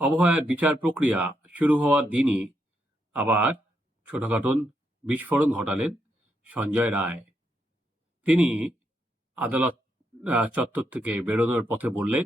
অভয়ার বিচার প্রক্রিয়া শুরু হওয়ার দিনই আবার ছোটখাটো বিস্ফোরণ ঘটালেন সঞ্জয় রায়। তিনি আদালত চত্বর থেকে বেরোনোর পথে বললেন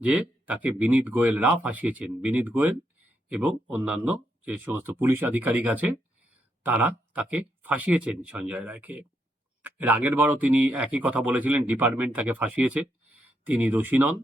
যে তাকে বিনীত গোয়েলরা ফাঁসিয়েছেন। বিনীত গোয়েল এবং অন্যান্য যে সমস্ত পুলিশ আধিকারিক আছে, তারা তাকে ফাঁসিয়েছেন সঞ্জয় রায়কে। এর আগের বারও তিনি একই কথা বলেছিলেন, ডিপার্টমেন্ট তাকে ফাঁসিয়েছে, তিনি দোষী নন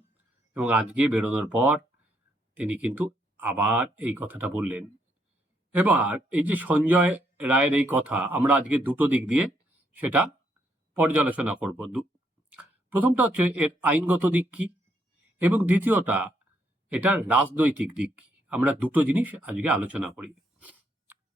এবং আজকে বেরোনোর পর তিনি কিন্তু আবার এই কথাটা বললেন। এবার এই যে সঞ্জয় রায়ের এই কথা, আমরা আজকে দুটো দিক দিয়ে সেটা পর্যালোচনা করব। প্রথমটা হচ্ছে এর আইনগত দিক কি? এবং দ্বিতীয়টা, এটার রাজনৈতিক দিক কি? আমরা দুটো জিনিস আজকে আলোচনা করি।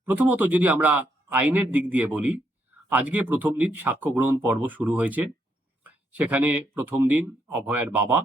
প্রথমত যদি আমরা আইনের দিক দিয়ে বলি, আজকে প্রথম দিন সাক্ষ্য গ্রহণ পর্ব শুরু হয়েছে। সেখানে প্রথম দিন অভয়ের বাবা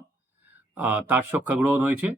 তার সাক্ষ্য গ্রহণ হয়েছে।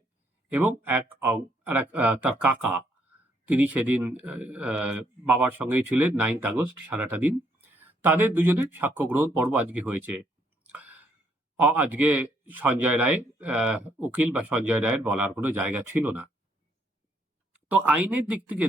এবং এক তার কাকা, তিনি সেদিন বাবার সঙ্গেই ছিলেন নাইন্থ আগস্ট, সারাটা দিন। তাদের দুজনের সাক্ষ্য গ্রহণ পর্ব আজকে হয়েছে। আজকে সঞ্জয় রায় উকিল বা সঞ্জয় রায়ের বলার কোনো জায়গা ছিল না। তো আইনের দিক থেকে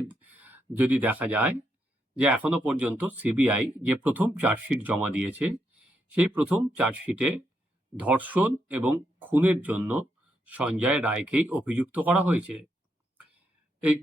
যদি দেখা যায় যে এখনও পর্যন্ত সিবিআই যে প্রথম চার্জশিট জমা দিয়েছে, সেই প্রথম চার্জশিটে ধর্ষণ এবং খুনের জন্য সঞ্জয় রায়কেই অভিযুক্ত করা হয়েছে। এই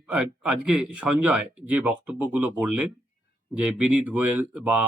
আজকে সঞ্জয় যে বক্তব্যগুলো বললেন, যে বিনীত গোয়েল বা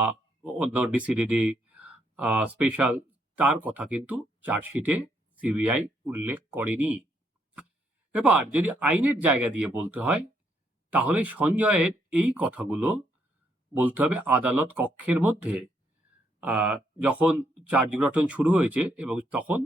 অন্য ডিসিডিডি স্পেশাল তার কথা কিন্তু চার্জশিটে সিবিআই উল্লেখ করেনি। এবার যদি আইনের জায়গা দিয়ে বলতে হয়, তাহলে সঞ্জয়ের এই কথাগুলো বলতে হবে আদালত কক্ষের মধ্যে। যখন চার্জ গঠন শুরু হয়েছে এবং তখন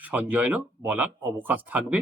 সঞ্জয়েরও বলার অবকাশ থাকবে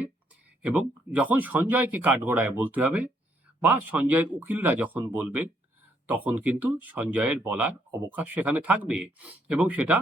এবং যখন সঞ্জয়কে কাঠগড়ায় বলতে হবে বা সঞ্জয়ের উকিলরা যখন বলবেন, তখন কিন্তু সঞ্জয়ের বলার অবকাশ সেখানে থাকবে এবং সেটা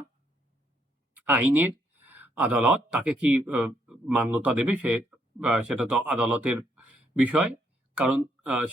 আইনের আদালত তাকে কি মান্যতা দেবে সে সেটা তো আদালতের বিষয়। কারণ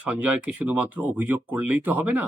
সঞ্জয়কে শুধুমাত্র অভিযোগ করলেই তো হবে না।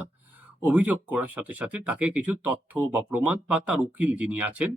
অভিযোগ করার সাথে সাথে তাকে কিছু তথ্য বা প্রমাণ বা তার উকিল যিনি আছেন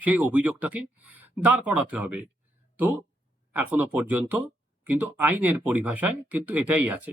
সেই অভিযোগটাকে দাঁড় করাতে হবে। তো এখনও পর্যন্ত কিন্তু আইনের পরিভাষায় কিন্তু এটাই আছে।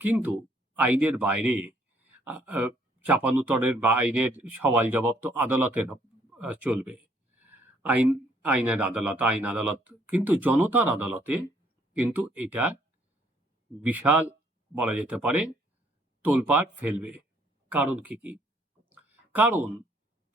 কিন্তু আইনের বাইরে চাপানুতরের বা আইনের সওয়াল জবাব তো আদালতের চলবে। আইন, আইনের আদালত, আইন আদালত, কিন্তু জনতার আদালতে কিন্তু এটা বিশাল বলা যেতে পারে তোলপাট ফেলবে। কারণ কি কি? কারণ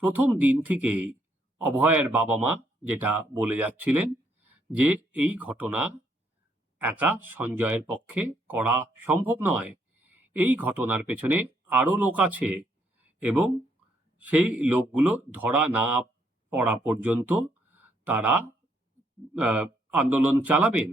প্রথম দিন থেকেই অভয়ের বাবা মা যেটা বলে যাচ্ছিলেন যে, এই ঘটনা একা সঞ্জয়ের পক্ষে করা সম্ভব নয়। এই ঘটনার পেছনে আরও লোক আছে এবং সেই লোকগুলো ধরা না পড়া পর্যন্ত তারা আন্দোলন চালাবেন।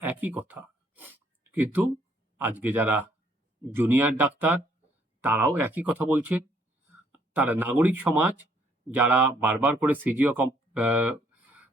একই কথা। কিন্তু আজকে যারা জুনিয়র ডাক্তার, তারাও একই কথা বলছেন। তারা নাগরিক সমাজ যারা বারবার করে সিজিও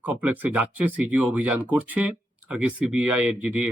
কমপ্লেক্সে যাচ্ছে, সিজিও অভিযান করছে আগে সিবিআই এর যিনি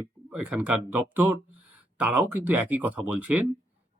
এখানকার দপ্তর, তারাও কিন্তু একই কথা বলছেন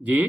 যে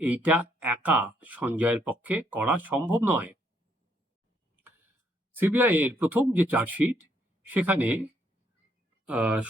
এইটা একা সঞ্জয়ের পক্ষে করা সম্ভব নয়। সিবিআই এর প্রথম যে চার্জশিট, সেখানে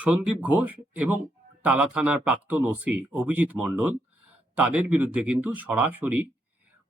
সন্দীপ ঘোষ এবং টালা থানার প্রাক্তন ওসি অভিজিৎ মণ্ডল, তাদের বিরুদ্ধে কিন্তু সরাসরি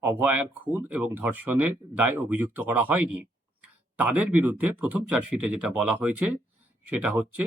অভয়ার খুন এবং ধর্ষণের দায় অভিযুক্ত করা হয়নি। তাদের বিরুদ্ধে প্রথম চার্জশিটে যেটা বলা হয়েছে, সেটা হচ্ছে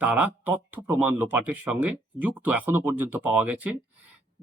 তারা তথ্য প্রমাণ লোপাটের সঙ্গে যুক্ত, এখনও পর্যন্ত পাওয়া গেছে।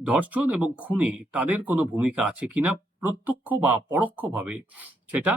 ধর্ষণ এবং খুনে তাদের কোনো ভূমিকা আছে কিনা প্রত্যক্ষ বা পরোক্ষভাবে সেটা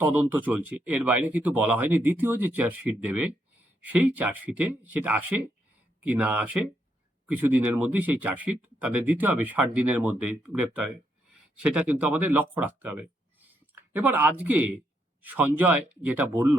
তদন্ত চলছে। এর বাইরে কিন্তু বলা হয়নি দ্বিতীয় যে চার্জশিট দেবে, সেই চার্জশিটে সেটা আসে কি না আসে কিছুদিনের মধ্যে সেই চার্জশিট তাদের দিতে হবে, ষাট দিনের মধ্যে গ্রেপ্তারে সেটা কিন্তু আমাদের লক্ষ্য রাখতে হবে। এবার আজকে সঞ্জয় যেটা বলল,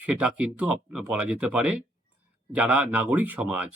সেটা কিন্তু বলা যেতে পারে যারা নাগরিক সমাজ,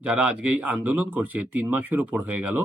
যারা আজকে এই আন্দোলন করছে, তিন মাসের উপর হয়ে গেল,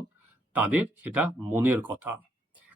তাদের সেটা মনের কথা।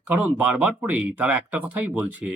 কারণ বারবার করেই তারা একটা কথাই বলছে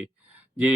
যে,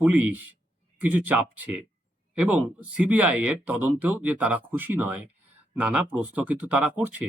পুলিশ কিছু চাপছে এবং সিবিআই এর তদন্তেও যে তারা খুশি নয় নানা প্রশ্ন কিন্তু তারা করছে।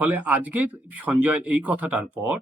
ফলে আজকে সঞ্জয়ের এই কথাটার পর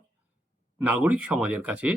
নাগরিক সমাজের কাছে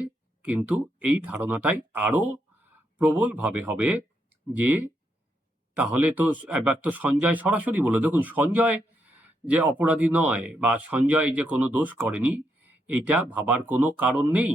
কিন্তু এই ধারণাটাই আরও প্রবলভাবে হবে যে, তাহলে তো এবার তো সঞ্জয় সরাসরি বলে দেখুন, সঞ্জয় যে অপরাধী নয় বা সঞ্জয় যে কোনো দোষ করেনি, এটা ভাবার কোনো কারণ নেই।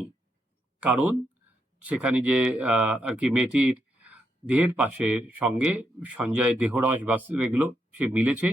কারণ সেখানে যে আর কি মেয়েটির দেহের পাশে সঙ্গে সঞ্জয় দেহরস বা এগুলো সে মিলেছে,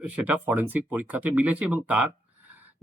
সেটা ফরেন্সিক পরীক্ষাতে মিলেছে এবং তার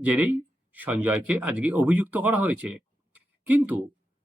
জেরেই সঞ্জয়কে আজকে অভিযুক্ত করা হয়েছে। কিন্তু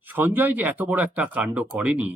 সঞ্জয় যে এত বড় একটা কাণ্ড করেনি,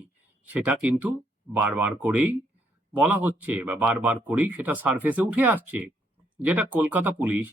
সেটা কিন্তু বারবার করেই বলা হচ্ছে বা বারবার করেই সেটা সারফেসে উঠে আসছে, যেটা কলকাতা পুলিশ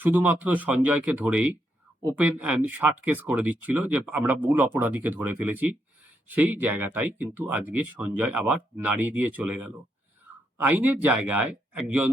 শুধুমাত্র সঞ্জয়কে ধরেই ওপেন অ্যান্ড শার্ট কেস করে দিচ্ছিল যে আমরা মূল অপরাধীকে ধরে ফেলেছি। সেই জায়গাটাই কিন্তু আজকে সঞ্জয় আবার নাড়িয়ে দিয়ে চলে গেল। আইনের জায়গায় একজন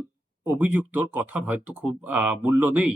অভিযুক্তর কথার হয়তো খুব মূল্য নেই।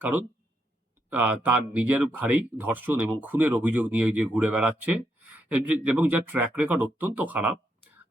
কারণ তার নিজের ঘাড়েই ধর্ষণ এবং খুনের অভিযোগ নিয়ে যে ঘুরে বেড়াচ্ছে। এবং যার ট্র্যাক রেকর্ড অত্যন্ত খারাপ,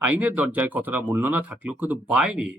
আইনের দরজায় কতটা মূল্য না থাকলেও কিন্তু বাইরে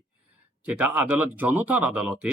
যেটা আদালত, জনতার আদালতে,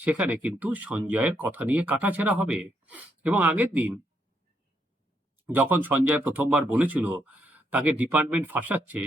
সেখানে কিন্তু সঞ্জয়ের কথা নিয়ে কাটাছেড়া হবে। এবং আগের দিন যখন সঞ্জয় প্রথমবার বলেছিল, তাকে ডিপার্টমেন্ট ফাঁসাচ্ছে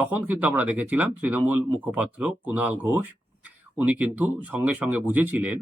তখন কিন্তু আমরা দেখেছিলাম তৃণমূল মুখপাত্র কুণাল ঘোষ, উনি কিন্তু সঙ্গে সঙ্গে বুঝেছিলেন,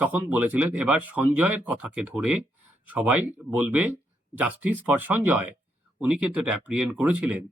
তখন বলেছিলেন, এবার সঞ্জয়ের কথাকে ধরে সবাই বলবে, জাস্টিস ফর সঞ্জয়। উনি কিন্তু এটা অ্যাপ্রিয়েন্ট করেছিলেন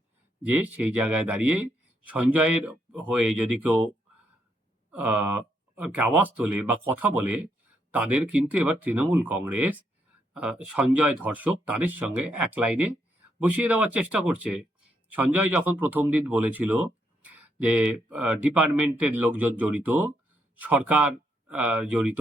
যে সেই জায়গায় দাঁড়িয়ে সঞ্জয়ের হয়ে যদি কেউ আওয়াজ তোলে বা কথা বলে, তাদের কিন্তু এবার তৃণমূল কংগ্রেস সঞ্জয় ধর্ষক তাদের সঙ্গে এক লাইনে বসিয়ে দেওয়ার চেষ্টা করছে। সঞ্জয় যখন প্রথম দিন বলেছিল যে ডিপার্টমেন্টের লোকজন জড়িত, সরকার জড়িত,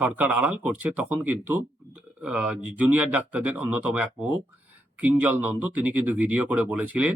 সরকার আড়াল করছে, তখন কিন্তু জুনিয়র ডাক্তারদের অন্যতম এক মুখ কিঞ্জল নন্দ, তিনি কিন্তু ভিডিও করে বলেছিলেন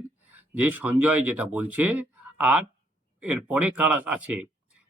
যে, সঞ্জয় যেটা বলছে আর এর পরে কারা আছে,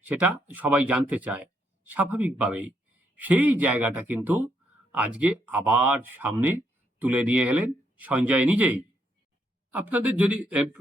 সেটা সবাই জানতে চায়। স্বাভাবিকভাবেই সেই জায়গাটা কিন্তু আজকে আবার সামনে তুলে নিয়ে এলেন সঞ্জয় নিজেই। আপনাদের যদি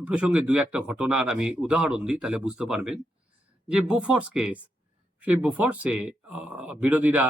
প্রসঙ্গে দু একটা ঘটনার আমি উদাহরণ দিই, তাহলে বুঝতে পারবেন যে বুফর্স কেস সেই বুফর্সে বিরোধীরা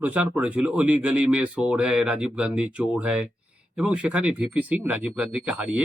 প্রচার করেছিল, অলি গলি মে সোর হ্যায়, রাজীব গান্ধী চোর হ্যায়, এবং সেখানে ভিপি সিং রাজীব গান্ধীকে হারিয়ে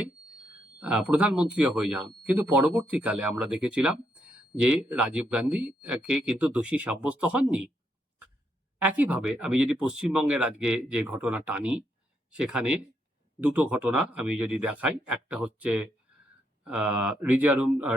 প্রধানমন্ত্রীও হয়ে যান। কিন্তু পরবর্তীকালে আমরা দেখেছিলাম যে রাজীব গান্ধী কে কিন্তু দোষী সাব্যস্ত হননি। একইভাবে আমি যদি পশ্চিমবঙ্গের আজকে যে ঘটনা টানি, সেখানে দুটো ঘটনা আমি যদি দেখাই, একটা হচ্ছে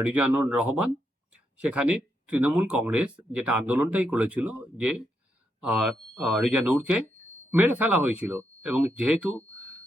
রিজানুর রহমান, সেখানে তৃণমূল কংগ্রেস যেটা আন্দোলনটাই করেছিল যে রিজানুরকে মেরে ফেলা হয়েছিল এবং যেহেতু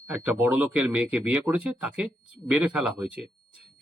একটা বড় লোকের মেয়েকে বিয়ে করেছে, তাকে মেরে ফেলা হয়েছে।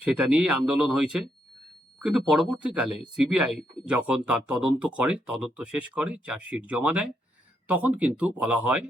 সেটা নিয়েই আন্দোলন হয়েছে। কিন্তু পরবর্তীকালে সিবিআই যখন তার তদন্ত করে, তদন্ত শেষ করে, চার্জশিট জমা দেয়, তখন কিন্তু বলা হয়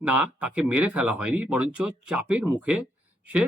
না তাকে মেরে ফেলা হয়নি বরঞ্চ চাপের মুখে সে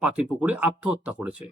পাতিপুকুরে আত্মহত্যা করেছে।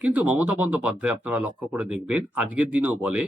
কিন্তু মমতা বন্দ্যোপাধ্যায় আপনারা লক্ষ্য করে দেখবেন আজকের দিনেও বলে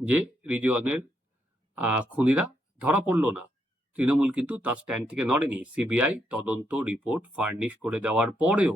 যে রিজিওনের আহ, খুনিরা ধরা পড়ল না। তৃণমূল কিন্তু তার স্ট্যান্ড থেকে নড়েনি। সিবিআই তদন্ত রিপোর্ট ফার্নিশ করে দেওয়ার পরেও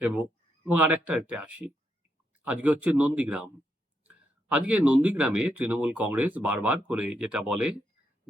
এবং এবং আরেকটা এতে আসি। আজকে হচ্ছে নন্দীগ্রাম। আজকে নন্দীগ্রামে তৃণমূল কংগ্রেস বারবার করে যেটা বলে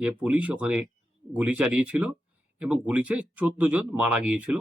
যে পুলিশ ওখানে গুলি চালিয়েছিল এবং গুলিতে চোদ্দ জন মারা গিয়েছিল,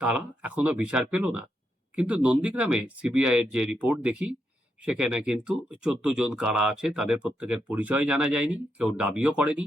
তারা এখনও বিচার পেল না। কিন্তু নন্দীগ্রামে সিবিআই এর যে রিপোর্ট দেখি, সেখানে কিন্তু চোদ্দ জন কারা আছে তাদের প্রত্যেকের পরিচয় জানা যায়নি, কেউ দাবিও করেনি।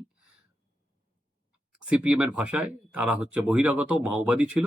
সিপিএম এর ভাষায় তারা হচ্ছে বহিরাগত মাওবাদী ছিল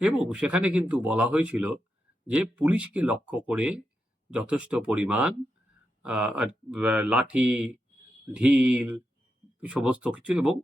এবং সেখানে কিন্তু বলা হয়েছিল যে পুলিশকে লক্ষ্য করে যথেষ্ট পরিমাণ লাঠি, ঢিল সমস্ত কিছু এবং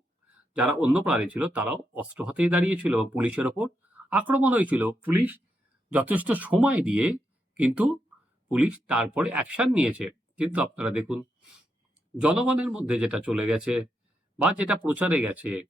যারা অন্য প্রাণী ছিল তারাও অস্ত্র হাতেই দাঁড়িয়েছিল এবং পুলিশের ওপর আক্রমণ হয়েছিল পুলিশ যথেষ্ট সময় দিয়ে কিন্তু পুলিশ তারপরে অ্যাকশন নিয়েছে। কিন্তু আপনারা দেখুন, জনগণের মধ্যে যেটা চলে গেছে বা যেটা প্রচারে গেছে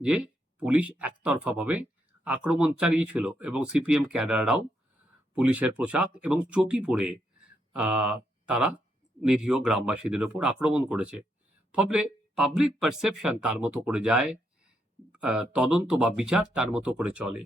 যে পুলিশ একতরফাভাবে আক্রমণ চালিয়েছিল এবং সিপিএম ক্যাডাররাও পুলিশের পোশাক এবং চটি পরে তারা নিরীহ গ্রামবাসীদের ওপর আক্রমণ করেছে। ফলে পাবলিক পারসেপশন তার মতো করে যায় তদন্ত বা বিচার তার মতো করে চলে।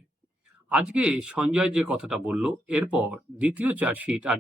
আজকে সঞ্জয় যে কথাটা বলল, এরপর দ্বিতীয় চার্জশিট, আর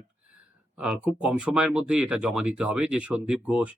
খুব কম সময়ের মধ্যে এটা জমা দিতে হবে যে সন্দীপ ঘোষ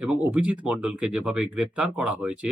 এবং অভিজিৎ মণ্ডলকে যেভাবে গ্রেপ্তার করা হয়েছে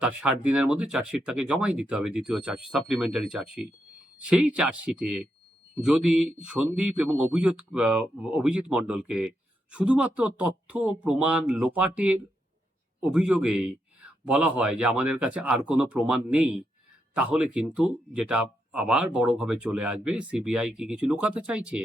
তার ষাট দিনের মধ্যে চার্জশিট তাকে জমাই দিতে হবে দ্বিতীয় চার্জ সাপ্লিমেন্টারি চার্জশিট। সেই চার্জশিটে যদি সন্দীপ এবং অভিজিৎ অভিজিৎ মণ্ডলকে শুধুমাত্র তথ্য, প্রমাণ, লোপাটের অভিযোগেই বলা হয় যে আমাদের কাছে আর কোনো প্রমাণ নেই, তাহলে কিন্তু যেটা আবার বড়ভাবে চলে আসবে সিবিআই কি কিছু লুকাতে চাইছে?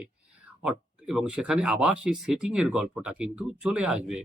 এবং সেখানে আবার সেই সেটিং এর গল্পটা কিন্তু চলে আসবে।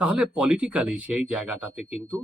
তাহলে পলিটিক্যালি সেই জায়গাটাতে কিন্তু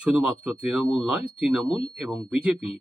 শুধুমাত্র তৃণমূল নয়, তৃণমূল এবং বিজেপি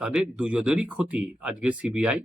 তাদের দুজনেরই ক্ষতি। আজকে সিবিআই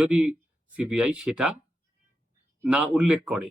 যদি সিবিআই সেটা না উল্লেখ করে,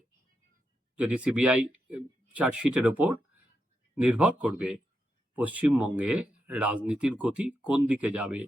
যদি সিবিআই চার্জশিটের ওপর নির্ভর করবে পশ্চিমবঙ্গে রাজনীতির গতি কোন দিকে যাবে।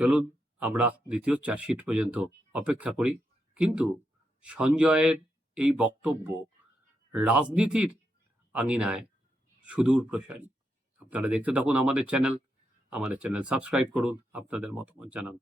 চলুন আমরা দ্বিতীয় চার্জশিট পর্যন্ত অপেক্ষা করি। কিন্তু সঞ্জয়ের এই বক্তব্য রাজনীতির আঙিনায় সুদূর প্রসারী। আপনারা দেখতে থাকুন আমাদের চ্যানেল। আমাদের চ্যানেল সাবস্ক্রাইব করুন, আপনাদের মতামত জানান।